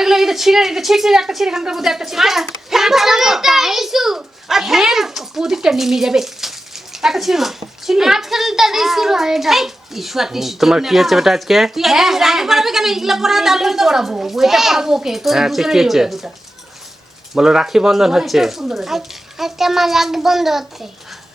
এগুলো এটা ছিঁড়ে এটা ছিঁড়ছে একটা ছিঁড়ে মধ্যে একটা ছিঁড়ে। হ্যাঁ প্রদীপটা নেমে যাবে। একটা ছিঁড়ে হচ্ছে হ্যাঁ, বলো রাখি বন্ধন হচ্ছে?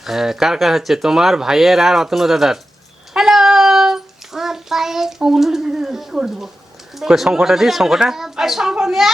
হ্যাঁ কার কার হচ্ছে? তোমার ভাইয়ের আর অতন দাদার। হ্যালো কই শঙ্কটা দি শঙ্কটা ওই শঙ্খ নিয়ে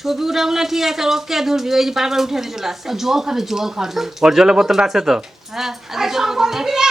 ছবি উঠাবো না ঠিক আছে ওকে ধরবি ওই যে বারবার উঠে চলে আসছে। জল খাবে জল খাবে ওর জলের বোতলটা আছে তো? হ্যাঁ আগে জল বোতল নে।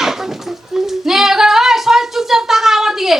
নে ওই সব চুপচাপ টাকা আমার দিকে।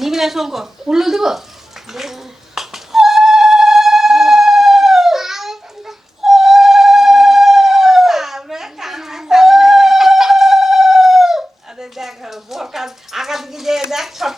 নিবি। না শঙ্খ। উল্লু দিব?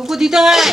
টুকু দিতে হয়।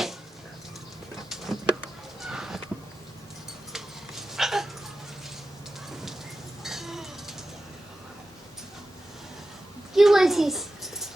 কি বলছিস?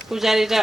পূজারিটা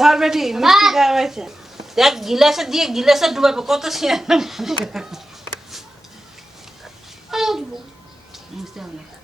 ধর বেটি মিষ্টি দেওয়া হয়েছে। দেখ গিলাসে দিয়ে গিলাসে ডুবাবে কত শিয়ার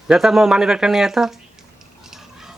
যাতা আমার মানি ব্যাগটা নিয়ে এত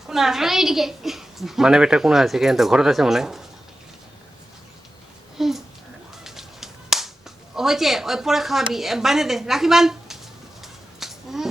কোন এদিকে। মানি ব্যাগটা কোনো আছে কেন তো ঘরত আছে মনে হয়। হয়েছে ওই পরে খাওয়াবি বাঁধে দে রাখি বাঁধ হুম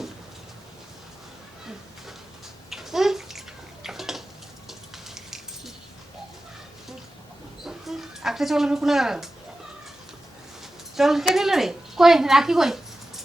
একটা চলবে কোন চল কে নিল রে কই রাখি কই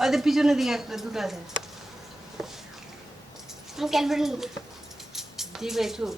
ওদের পিছনে দিকে একটা দুটো আছে আমি দিবে চুপ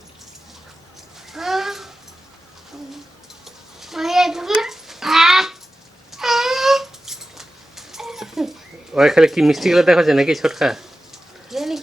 ওই খালি কি মিষ্টিগুলো দেখা যায় নাকি ছোটকা?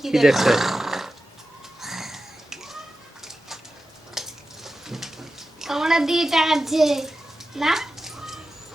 কি দেখছে? কামড়া দিয়ে টাকাচ্ছে না?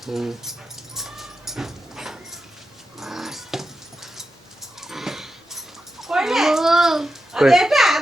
হুম।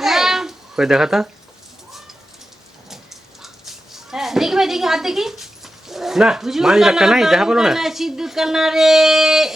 হ্যাঁ। দেখা তো? হ্যাঁ, দেখি ভাই দেখি হাত দেখি। না মানি ব্যাগটা নাই দেখা বলো না। সিদ্ধু কানা রে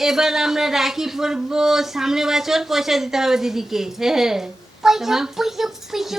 এবার আমরা রাখি পরবো সামনে বছর পয়সা দিতে হবে দিদিকে হ্যাঁ পয়সা পয়সা পয়সা।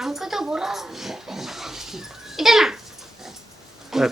আমাকে তো বলা এটা না।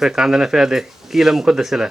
ফের কান্দে না ফের দে কি এলাম করতেছিল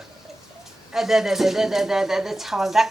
দে দে দে দে দে দে দে দে ছাওয়াল দেখ।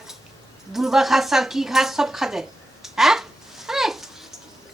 দুলবা খাস আর কি খাস সব খা যায় হ্যাঁ? হ্যাঁ?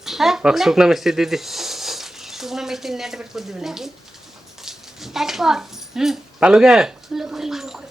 হ্যাঁ শুকনো মিষ্টি দিদি শুকনো মিষ্টি নেটে পেট করে দিবি নাকি? তারপর হুম। পালু গে ফুলে ফুলে করে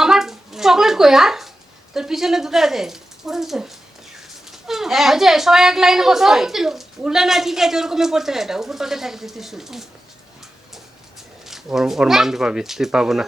আমার চকলেট কই আর? তোর পিছনে দুটো আছে। পড়েছে হ্যাঁ হয়েছে? সবাই এক লাইনে বসো। উল্টা না ঠিক আছে ওরকমই পড়তে হয় এটা। উপর পাকে থাকে ত্রিশুল ওর ওর মানবি পাবি তুই পাবো না।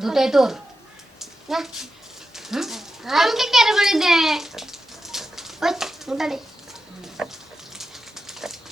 দুটাই তোর। আমাকে ক্যাডবেরি দে? ওই ওটা দে।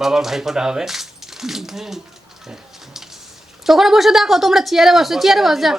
বাবার ভাইফোঁটা হবে। ওখানে বসে দেখো তোমরা চেয়ারে বসো চেয়ারে বস যা।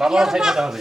বাবার ভাইফোঁটা হবে।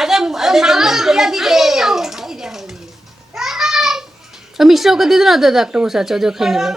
আরে আরে দিদি ওই মিষ্টি ওকে দিয়ে না দাদা একটা বসে আছে ওদের খেয়ে নেবে।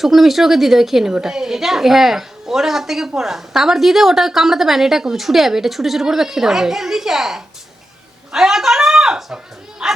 শুকনো মিষ্টি ওকে দিয়ে দেবে খেয়ে নেবে ওটা। হ্যাঁ। ওর হাত থেকে পড়া। তা আবার দিয়ে দে ওটা কামড়াতে পারে না এটা ছুটে যাবে এটা ছুটে ছুটে পড়বে খেতে পারবে।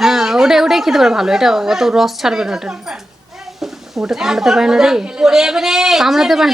হ্যাঁ ওটাই ওটাই খেতে পারে ভালো এটা অত রস ছাড়বে না ওটা। ওটা কামড়াতে পারে না রে। পড়ে যাবে রে। কামড়াতে পারে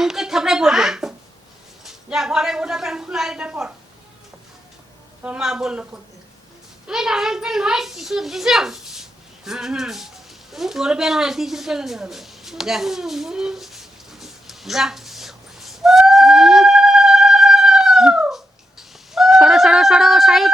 মুখে থাপড়ে পড়বে। যা ঘরে ওটা প্যান্ট খোলা এটা পর তোর মা বলল আমি আমার পেন হয় শিশু দিছিলাম হুম হুম। তোর প্যান্ট হয় টিসুর কেন হবে? যা। যা সরো সরো সরো সাইড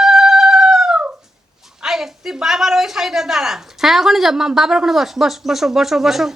আয় রে, তুই বাবার ওই সাইডে দাঁড়া হ্যাঁ ওখানে যা মা- বাবার ওখানে বস বস বসো বসো বসো।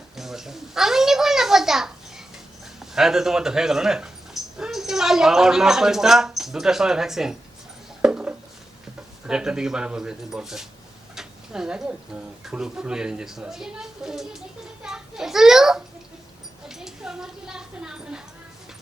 আমি নিব না পোতা। হ্যাঁ তো তোমার তো হয়ে গেল না? বাবার মা পয়সা দুটার সময় ভ্যাকসিন দেড়টার দিকে বানাবো বলতে হয়ে গেছে? ফ্লু ফ্লু এর ইঞ্জেকশন আছে। চলো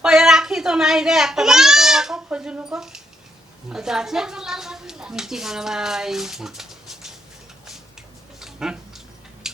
ওই রাখি তো নাই রে একটা বানিয়ে রাখো আচ্ছা আছে। মিষ্টি খানা ভাই হুম খালি গায়ে মিষ্টি কিন্তু না নাতে নাতে না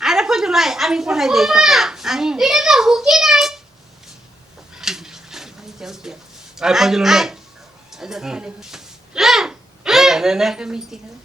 আরে ফজলু আয় আমি পড়াই দেই হুকি নাই। আয়, যাও, যাও। নে। দেখ, নে, নে নে। একটা মিষ্টি খাবে।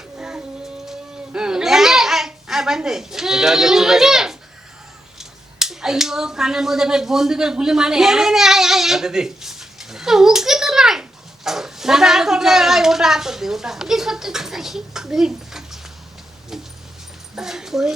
আয়, আয়, আয়, বান্ধে। এটা যে চুলে আইয়ো কানের মধ্যে ভাই বন্দুকের গুলি মারে নে, নে, নে, আয়, আয়, আয়। দিদি। তো হুকি তো নাই। ওটা হাতর দে, আয়, ওটা হাতর দে, ওটা হাতর দে। দি সত্যি দেখি ভিড়। ওই।